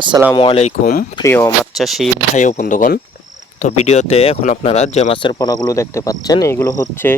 আসসালামু আলাইকুম, প্রিয় মাছ চাষি ভাই ও বন্ধুগণ। তো ভিডিওতে এখন আপনারা যে মাছের পোনাগুলো দেখতে পাচ্ছেন, এগুলো হচ্ছে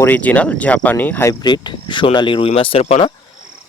অরিজিনাল জাপানি হাইব্রিড সোনালি রুই মাছের পোনা।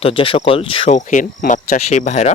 তো যে সকল শৌখিন মাছ চাষি ভাইরা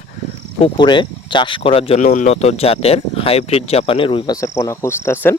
পুকুরে চাষ করার জন্য উন্নত জাতের হাইব্রিড জাপানি রুই মাছের পোনা খুঁজতেছেন,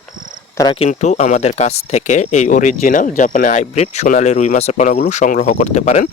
তারা কিন্তু আমাদের কাছ থেকে এই অরিজিনাল জাপানি হাইব্রিড সোনালি রুই মাছের পোনাগুলো সংগ্রহ করতে পারেন।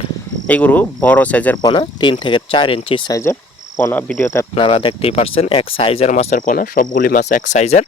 এগুলো বড় সাইজের পোনা, তিন থেকে চার ইঞ্চি সাইজের পোনা, ভিডিওতে আপনারা দেখতেই পারছেন, এক সাইজের মাছের পোনা, সবগুলি মাছ এক সাইজের।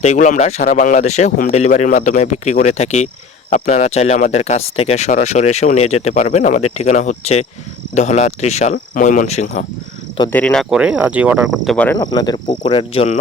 তো এগুলো আমরা সারা বাংলাদেশে হোম ডেলিভারির মাধ্যমে বিক্রি করে থাকি। আপনারা চাইলে আমাদের কাছ থেকে সরাসরি এসেও নিয়ে যেতে পারবেন। আমাদের ঠিকানা হচ্ছে দহলা ত্রিশাল, ময়মনসিংহ। তো দেরি না করে আজই অর্ডার করতে পারেন আপনাদের পুকুরের জন্য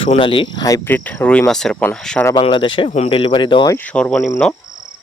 সোনালী হাইব্রিড রুই মাছের পোনা। সারা বাংলাদেশে হোম ডেলিভারি দেওয়া হয়। সর্বনিম্ন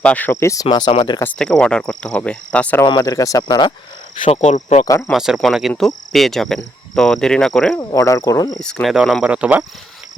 পাঁচশো পিস মাছ আমাদের কাছ থেকে অর্ডার করতে হবে। তাছাড়াও আমাদের কাছে আপনারা সকল প্রকার মাছের পোনা কিন্তু পেয়ে যাবেন। তো দেরি না করে অর্ডার করুন স্ক্রিনে দেওয়া নাম্বার অথবা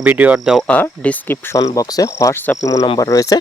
ভিডিওর দেওয়া ডিসক্রিপশন বক্সে হোয়াটসঅ্যাপ ইমো নাম্বার রয়েছে।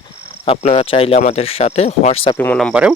আপনারা চাইলে আমাদের সাথে হোয়াটসঅ্যাপ ইমো নাম্বারেও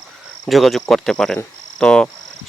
যোগাযোগ করতে পারেন। তো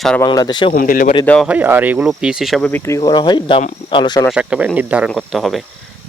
সারা বাংলাদেশে হোম ডেলিভারি দেওয়া হয় আর এগুলো পিস হিসাবে বিক্রি করা হয়, দাম আলোচনা সাক্ষাবে নির্ধারণ করতে হবে।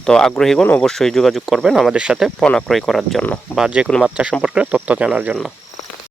তো আগ্রহীগণ অবশ্যই যোগাযোগ করবেন আমাদের সাথে পণা ক্রয় করার জন্য বা যে কোনো মাত্রা সম্পর্কে তথ্য জানার জন্য।